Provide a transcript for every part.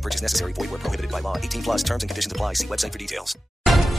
No purchase necessary. Void where prohibited by law. 18 plus terms and conditions apply. See website for details.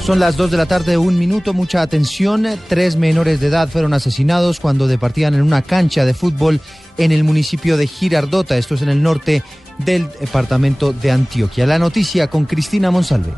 Son las 2 de la tarde, un minuto, mucha atención. Tres menores de edad fueron asesinados cuando departían en una cancha de fútbol en el municipio de Girardota, esto es en el norte del departamento de Antioquia. La noticia con Cristina Monsalve.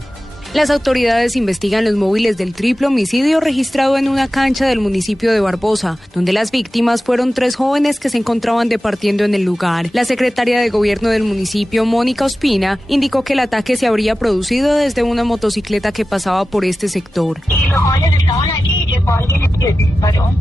Las autoridades investigan los móviles del triple homicidio registrado en una cancha del municipio de Barbosa, donde las víctimas fueron tres jóvenes que se encontraban departiendo en el lugar. La secretaria de gobierno del municipio, Mónica Ospina, indicó que el ataque se habría producido desde una motocicleta que pasaba por este sector. Y los jóvenes estaban allí y llegó alguien les disparó.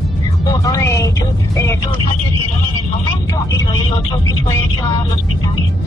Uno de ellos, eh, dos fallecieron en el momento y el otro sí fue llevado al hospital.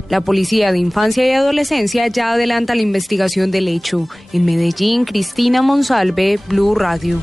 La Policía de Infancia y Adolescencia ya adelanta la investigación del hecho. En Medellín, Cristina Monsalve, Blue Radio.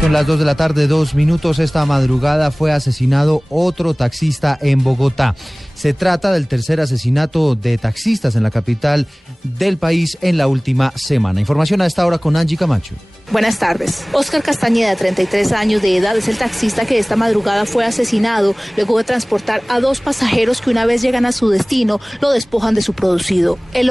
Son las 2 de la tarde, dos minutos. Esta madrugada fue asesinado otro taxista en Bogotá. Se trata del tercer asesinato de taxistas en la capital del país en la última semana. Información a esta hora con Angie Camacho. Buenas tardes. Oscar Castañeda, de 33 años de edad, es el taxista que esta madrugada fue asesinado luego de transportar a dos pasajeros que una vez llegan a su destino lo despojan de su producido. El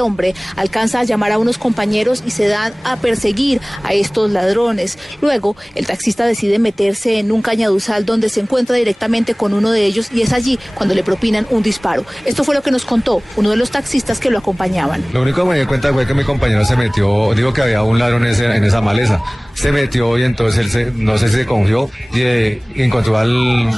hombre alcanza a llamar a unos compañeros y se dan a perseguir a estos ladrones. Luego, el taxista decide meterse en un cañaduzal donde se encuentra directamente con uno de ellos y es allí cuando le propinan un disparo. Esto fue lo que nos contó uno de los taxistas que lo acompañampañaban. Lo único que me di cuenta fue que mi compañero se metió, digo que había un ladrón en esa maleza. Se metió y entonces él se, no sé si se confió y eh, encontró al,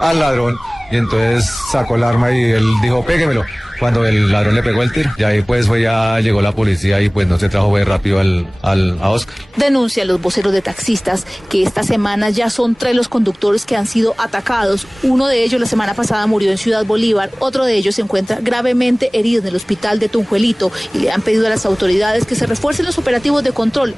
al ladrón y entonces sacó el arma y él dijo, péguemelo. Cuando el ladrón le pegó el tiro, y ahí pues fue ya llegó la policía y pues no se trajo muy rápido al, al, a Oscar. Denuncian los voceros de taxistas que esta semana ya son tres los conductores que han sido atacados. Uno de ellos la semana pasada murió en Ciudad Bolívar, otro de ellos se encuentra gravemente herido en el hospital de Tunjuelito y le han pedido a las autoridades que se refuercen los operativos de control,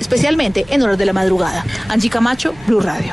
especialmente en horas de la madrugada. Angie Camacho, Blue Radio.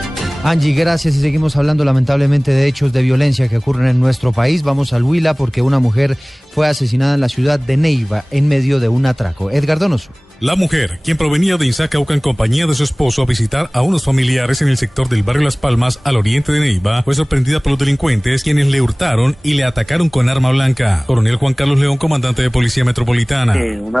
Angie, gracias y seguimos hablando lamentablemente de hechos de violencia que ocurren en nuestro país. Vamos al Huila porque una mujer fue asesinada en la ciudad de Neiva en medio de un atraco. Edgar Donoso. La mujer, quien provenía de Inzacauca en compañía de su esposo a visitar a unos familiares en el sector del barrio Las Palmas, al oriente de Neiva, fue sorprendida por los delincuentes, quienes le hurtaron y le atacaron con arma blanca. Coronel Juan Carlos León, comandante de Policía Metropolitana. Eh, una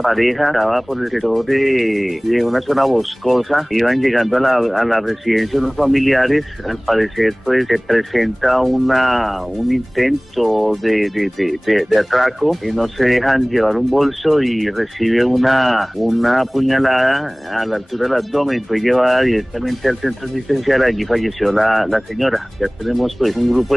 pareja estaba por el sector de, de una zona boscosa, iban llegando a la, a la residencia de unos familiares, al parecer pues se presenta una un intento de, de, de, atraco, y no se dejan llevar un bolso y recibe una, una puñalada a la altura del abdomen, fue llevada directamente al centro asistencial, allí falleció la, la señora. Ya tenemos pues un grupo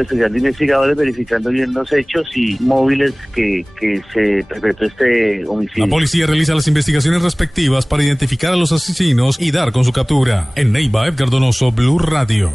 especial de investigadores verificando bien los hechos y móviles que, que se perpetró este homicidio. La policía realiza las investigaciones respectivas para identificar a los asesinos y dar con su captura. En Neiva, Edgar Donoso, Blue Radio.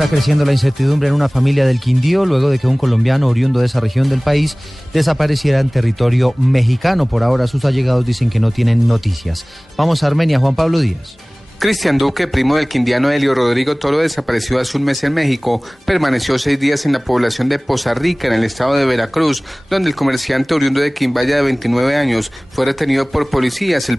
Está creciendo la incertidumbre en una familia del Quindío luego de que un colombiano oriundo de esa región del país desapareciera en territorio mexicano. Por ahora sus allegados dicen que no tienen noticias. Vamos a Armenia, Juan Pablo Díaz. Cristian Duque, primo del quindiano Helio Rodrigo Toro, desapareció hace un mes en México. Permaneció seis días en la población de Poza Rica, en el estado de Veracruz, donde el comerciante oriundo de Quimbaya de 29 años fue retenido por policías el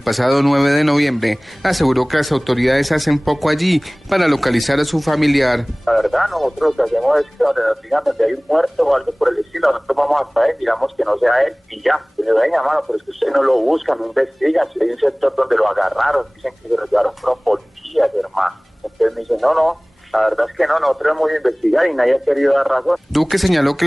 pasado 9 de noviembre. Aseguró que las autoridades hacen poco allí para localizar a su familiar. La verdad, nosotros lo que hacemos es que donde hay un muerto o algo por el estilo, nosotros vamos hasta él, digamos que no sea él y ya. Y le venga, mano, pero es que ustedes no lo buscan, no investigan. Si hay un sector donde lo agarraron, dicen que se lo llevaron por policías, hermano. Entonces me dicen, no, no, la verdad es que no, nosotros hemos investigado y nadie ha querido dar razón. Duque señaló que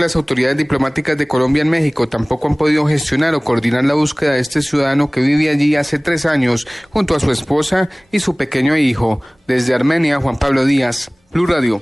las autoridades diplomáticas de Colombia en México tampoco han podido gestionar o coordinar la búsqueda de este ciudadano que vive allí hace tres años junto a su esposa y su pequeño hijo. Desde Armenia, Juan Pablo Díaz, Blue Radio.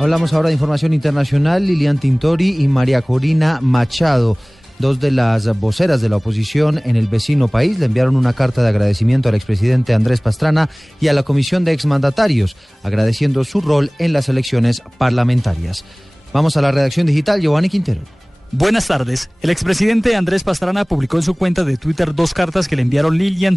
Hablamos ahora de información internacional. Lilian Tintori y María Corina Machado, dos de las voceras de la oposición en el vecino país, le enviaron una carta de agradecimiento al expresidente Andrés Pastrana y a la Comisión de Exmandatarios, agradeciendo su rol en las elecciones parlamentarias. Vamos a la redacción digital, Giovanni Quintero. Buenas tardes. El expresidente Andrés Pastrana publicó en su cuenta de Twitter dos cartas que le enviaron Lilian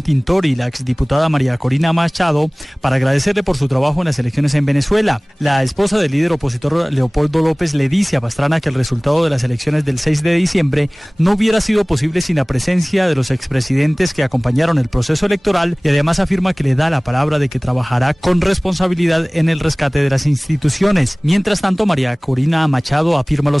Tintori y la exdiputada María Corina Machado para agradecerle por su trabajo en las elecciones en Venezuela. La esposa del líder opositor Leopoldo López le dice a Pastrana que el resultado de las elecciones del 6 de diciembre no hubiera sido posible sin la presencia de los expresidentes que acompañaron el proceso electoral y además afirma que le da la palabra de que trabajará con responsabilidad en el rescate de las instituciones. Mientras tanto, María Corina Machado afirma lo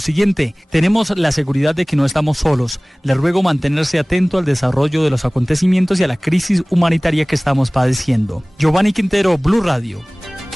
siguiente, tenemos la seguridad de que no estamos solos. Le ruego mantenerse atento al desarrollo de los acontecimientos y a la crisis humanitaria que estamos padeciendo. Giovanni Quintero, Blue Radio.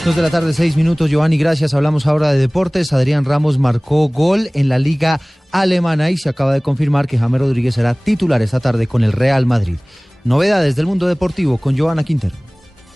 Dos de la tarde, seis minutos, Giovanni, gracias. Hablamos ahora de deportes. Adrián Ramos marcó gol en la Liga Alemana y se acaba de confirmar que James Rodríguez será titular esta tarde con el Real Madrid. Novedades del mundo deportivo con Giovanna Quintero.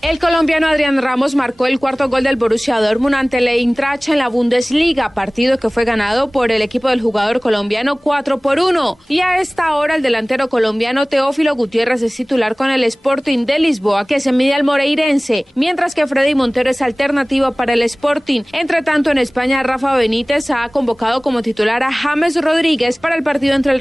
El colombiano Adrián Ramos marcó el cuarto gol del Borussia Dortmund ante el en la Bundesliga, partido que fue ganado por el equipo del jugador colombiano 4 por 1. Y a esta hora el delantero colombiano Teófilo Gutiérrez es titular con el Sporting de Lisboa que se mide al Moreirense, mientras que Freddy Montero es alternativa para el Sporting. Entre tanto en España Rafa Benítez ha convocado como titular a James Rodríguez para el partido entre el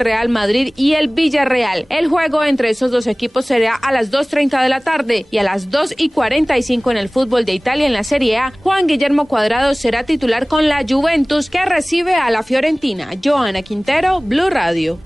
Real Madrid y el Villarreal. El juego entre esos dos equipos será a las 2.30 de la tarde y a las 2 y 45 en el fútbol de Italia en la Serie A, Juan Guillermo Cuadrado será titular con la Juventus que recibe a la Fiorentina. Joana Quintero, Blue Radio.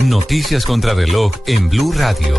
Noticias contra reloj en Blue Radio.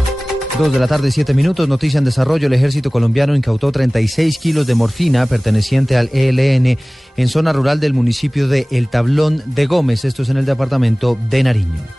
Dos de la tarde, siete minutos. Noticia en desarrollo. El ejército colombiano incautó 36 kilos de morfina perteneciente al ELN en zona rural del municipio de El Tablón de Gómez. Esto es en el departamento de Nariño.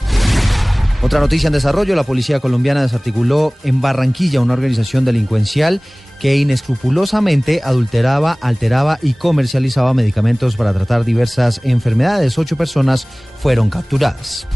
Otra noticia en desarrollo, la policía colombiana desarticuló en Barranquilla una organización delincuencial que inescrupulosamente adulteraba, alteraba y comercializaba medicamentos para tratar diversas enfermedades. Ocho personas fueron capturadas.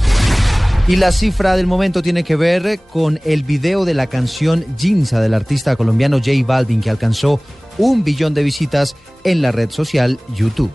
Y la cifra del momento tiene que ver con el video de la canción Ginza del artista colombiano J Balvin que alcanzó un billón de visitas en la red social YouTube.